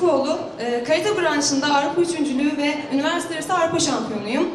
Türkoğlu, e, karate branşında Avrupa üçüncülüğü ve üniversite arası Avrupa şampiyonuyum.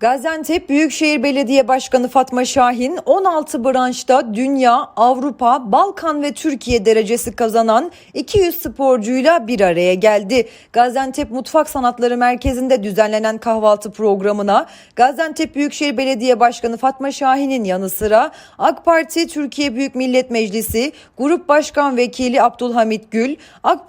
Gaziantep Büyükşehir Belediye Başkanı Fatma Şahin 16 branşta dünya, Avrupa, Balkan ve Türkiye derecesi kazanan 200 sporcuyla bir araya geldi. Gaziantep Mutfak Sanatları Merkezi'nde düzenlenen kahvaltı programına Gaziantep Büyükşehir Belediye Başkanı Fatma Şahin'in yanı sıra AK Parti Türkiye Büyük Millet Meclisi Grup Başkan Vekili Abdülhamit Gül, AK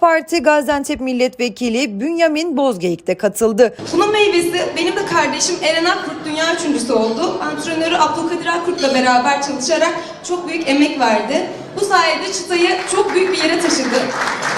Parti Gaziantep Milletvekili Bünyamin Bozgeyik de katıldı. Bunun meyvesi benim de kardeşim Eren Akkurt dünya üçüncüsü oldu. Antrenörü Abdülkadir Akkurt'la beraber çalışarak çok büyük emek verdi. Bu sayede çıtayı çok büyük bir yere taşıdı.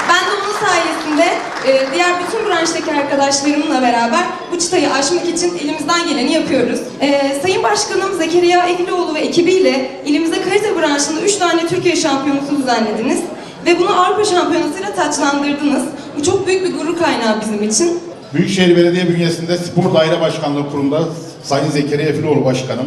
Ben de onun sayesinde e, diğer bütün branştaki arkadaşlarımla beraber bu çıtayı aşmak için elimizden geleni yapıyoruz. E, Sayın Başkanım Zekeriya Ehlioğlu ve ekibiyle ilimizde kalite branşında 3 tane Türkiye şampiyonası düzenlediniz. Ve bunu Avrupa şampiyonasıyla taçlandırdınız. Bu çok büyük bir gurur kaynağı bizim için. Büyükşehir Belediye bünyesinde Spor Daire Başkanlığı Kurulu'nda Sayın Zekeriya Efiloğlu Başkanım,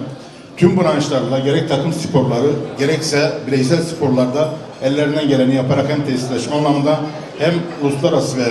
tüm branşlarla gerek takım sporları gerekse bireysel sporlarda ellerinden geleni yaparak hem tesisleşme anlamında hem uluslararası ve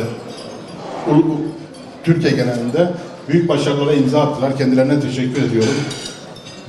Türkiye genelinde büyük başarılara imza attılar. Kendilerine teşekkür ediyorum.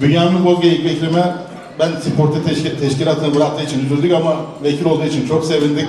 Bünyamin Bozgeyik vekilime ben Sporte teşkil, teşkilatını bıraktığı için üzüldük ama vekil olduğu için çok sevindik.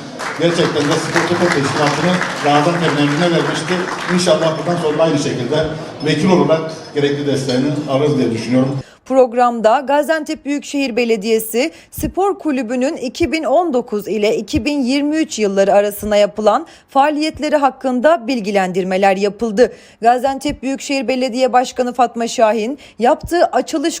Gerçekten de Sporte teşkilatını Gaziantep emrine vermişti. İnşallah bundan sonra aynı şekilde vekil olarak gerekli desteğini alırız diye düşünüyorum. Programda Gaziantep Büyükşehir Belediyesi Spor Kulübü'nün 2019 ile 2023 yılları arasında yapılan faaliyetleri hakkında bilgilendirmeler yapıldı. Gaziantep Büyükşehir Belediye Başkanı Fatma Şahin yaptığı açılış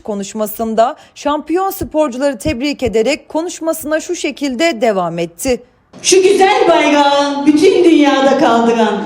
konuşmasında şampiyon sporcuları tebrik ederek konuşmasına şu şekilde devam etti. Şu güzel bayrağı bütün dünyada kaldıran,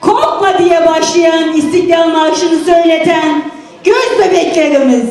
korkma diye başlayan İstiklal Marşı'nı söyleten göz bebeklerimiz.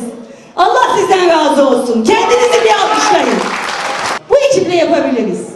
Allah sizden razı olsun. Kendinizi bir alkışlayın. Bu ekiple yapabiliriz.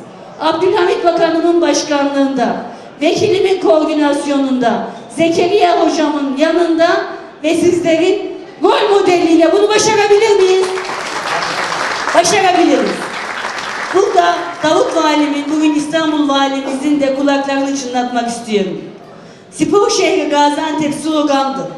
Abdülhamit Bakanı'nın başkanlığında, vekilimin koordinasyonunda, Zekeriya hocamın yanında ve sizlerin rol modeliyle bunu başarabilir miyiz? Başarabiliriz. Burada Davut Valimin, bugün İstanbul Valimizin de kulaklarını çınlatmak istiyorum. Spor şehri Gaziantep slogandı.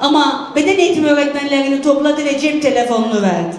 Ama beden eğitimi öğretmenlerini topladı ve cep telefonunu verdi.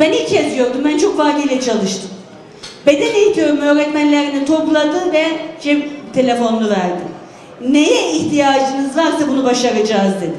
Ben ilk kez gördüm, ben çok vagiyle çalıştım. Beden eğitimi öğretmenlerini topladı ve cep telefonunu verdi. Neye ihtiyacınız varsa bunu başaracağız dedi.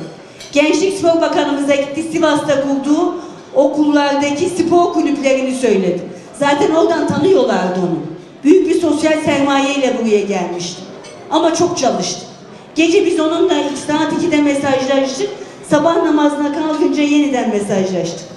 Gençlik Spor Bakanımıza gitti Sivas'ta kurduğu okullardaki spor kulüplerini söyledi. Zaten oradan tanıyorlardı onu. Büyük bir sosyal sermayeyle buraya gelmişti. Ama çok çalıştı. Gece biz onunla ilk saat 2'de mesajlaştık. Sabah namazına kalkınca yeniden mesajlaştık.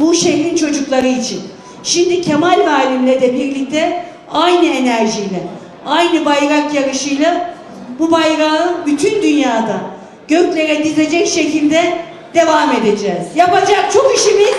Bu şehrin çocukları için. Şimdi Kemal Valim'le de birlikte aynı enerjiyle, aynı bayrak yarışıyla bu bayrağı bütün dünyada göklere dizecek şekilde devam edeceğiz. Yapacak çok işimiz,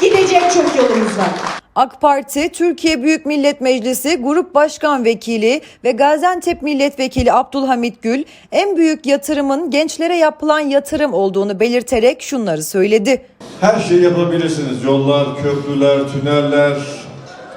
gidecek çok yolumuz var. AK Parti Türkiye Büyük Millet Meclisi Grup Başkan Vekili ve Gaziantep Milletvekili Abdülhamit Gül en büyük yatırımın gençlere yapılan yatırım olduğunu belirterek şunları söyledi. Her şeyi yapabilirsiniz. Yollar, köprüler, tüneller,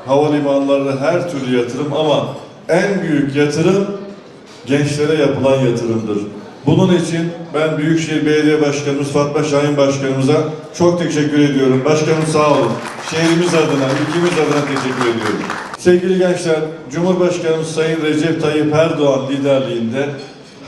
havalimanları, her türlü yatırım ama en büyük yatırım gençlere yapılan yatırımdır. Bunun için ben Büyükşehir Belediye Başkanımız Fatma Şahin Başkanımıza çok teşekkür ediyorum. Başkanım sağ olun. Şehrimiz adına, ülkemiz adına teşekkür ediyorum. Sevgili gençler, Cumhurbaşkanımız Sayın Recep Tayyip Erdoğan liderliğinde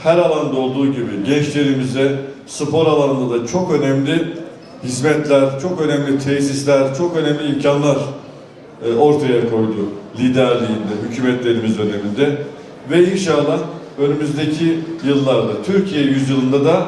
her alanda olduğu gibi gençlerimize spor alanında da çok önemli hizmetler, çok önemli tesisler, çok önemli imkanlar e, ortaya koydu liderliğinde, hükümetlerimiz döneminde ve inşallah önümüzdeki yıllarda Türkiye yüzyılında da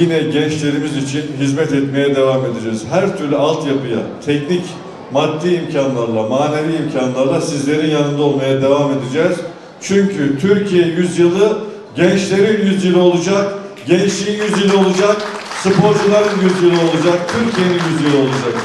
yine gençlerimiz için hizmet etmeye devam edeceğiz. Her türlü altyapıya, teknik, maddi imkanlarla, manevi imkanlarla sizlerin yanında olmaya devam edeceğiz. Çünkü Türkiye yüzyılı gençlerin yüzyılı olacak, gençliğin yüzyılı olacak, sporcuların yüzyılı olacak, Türkiye'nin yüzyılı olacak.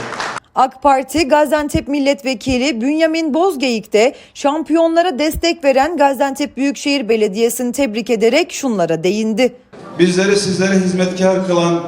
AK Parti Gaziantep Milletvekili Bünyamin Bozgeyik de şampiyonlara destek veren Gaziantep Büyükşehir Belediyesi'ni tebrik ederek şunlara değindi. Bizleri sizlere hizmetkar kılan,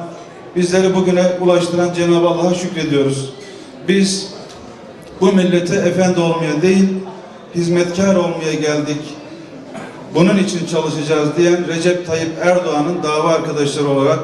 bizleri bugüne ulaştıran Cenab-ı Allah'a şükrediyoruz. Biz bu millete efendi olmaya değil, hizmetkar olmaya geldik. Bunun için çalışacağız diyen Recep Tayyip Erdoğan'ın dava arkadaşları olarak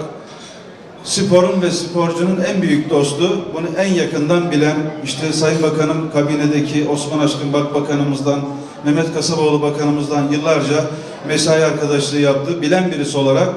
sporun ve sporcunun en büyük dostu, bunu en yakından bilen işte Sayın Bakanım kabinedeki Osman Aşkın Bak Bakanımızdan, Mehmet Kasaboğlu Bakanımızdan yıllarca mesai arkadaşlığı yaptı. Bilen birisi olarak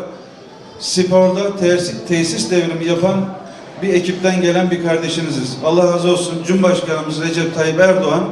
sporda tesis, tesis devrimi yapan bir ekipten gelen bir kardeşiniziz. Allah razı olsun Cumhurbaşkanımız Recep Tayyip Erdoğan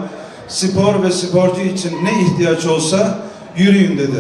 spor ve sporcu için ne ihtiyaç olsa yürüyün dedi.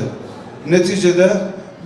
Neticede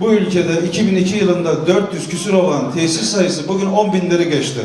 bu ülkede 2002 yılında 400 küsür olan tesis sayısı bugün 10 binleri geçti.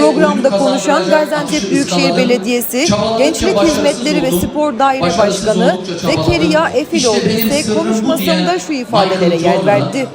Programda konuşan Gaziantep Büyükşehir Belediyesi Gençlik Hizmetleri ve Spor Daire Başkanı Zekeriya Efiloğlu ise konuşmasında şu ifadelere yer verdi.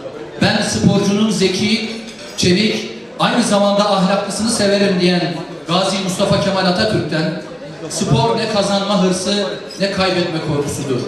Ben sporcunun zeki, çevik, aynı zamanda ahlaklısını severim diyen Gazi Mustafa Kemal Atatürk'ten spor ne kazanma hırsı ne kaybetme korkusudur.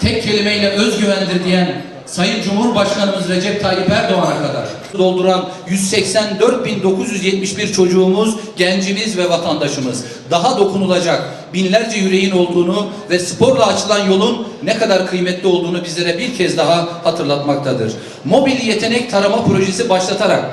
Tek kelimeyle özgüvendir diyen Sayın Cumhurbaşkanımız Recep Tayyip Erdoğan'a kadar dolduran 184.971 çocuğumuz, gencimiz ve vatandaşımız daha dokunulacak binlerce yüreğin olduğunu ve sporla açılan yolun ne kadar kıymetli olduğunu bizlere bir kez daha hatırlatmaktadır. Mobil yetenek tarama projesi başlatarak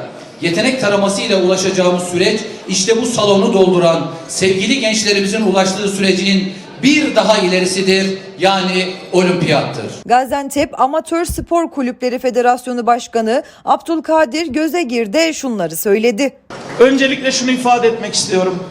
yetenek taraması ile ulaşacağımız süreç işte bu salonu dolduran sevgili gençlerimizin ulaştığı sürecinin bir daha ilerisidir yani olimpiyattır. Gaziantep Amatör Spor Kulüpleri Federasyonu Başkanı Abdülkadir Gözegir de şunları söyledi. Öncelikle şunu ifade etmek istiyorum.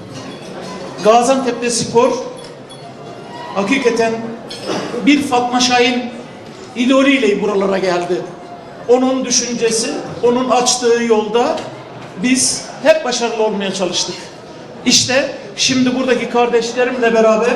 Gaziantep'te spor hakikaten bir Fatma Şahin idolüyle buralara geldi. Onun düşüncesi, onun açtığı yolda biz hep başarılı olmaya çalıştık. İşte şimdi buradaki kardeşlerimle beraber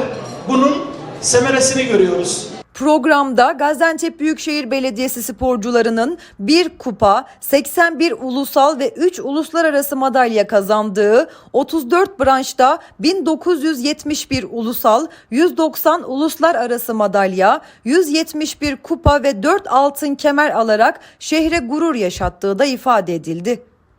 bunun semeresini görüyoruz. Programda Gaziantep Büyükşehir Belediyesi sporcularının bir kupa, 81 ulusal ve 3 uluslararası madalya kazandığı 34 branşta 1971 ulusal, 190 uluslararası madalya, 171 kupa ve 4 altın kemer alarak şehre gurur yaşattığı da ifade edildi.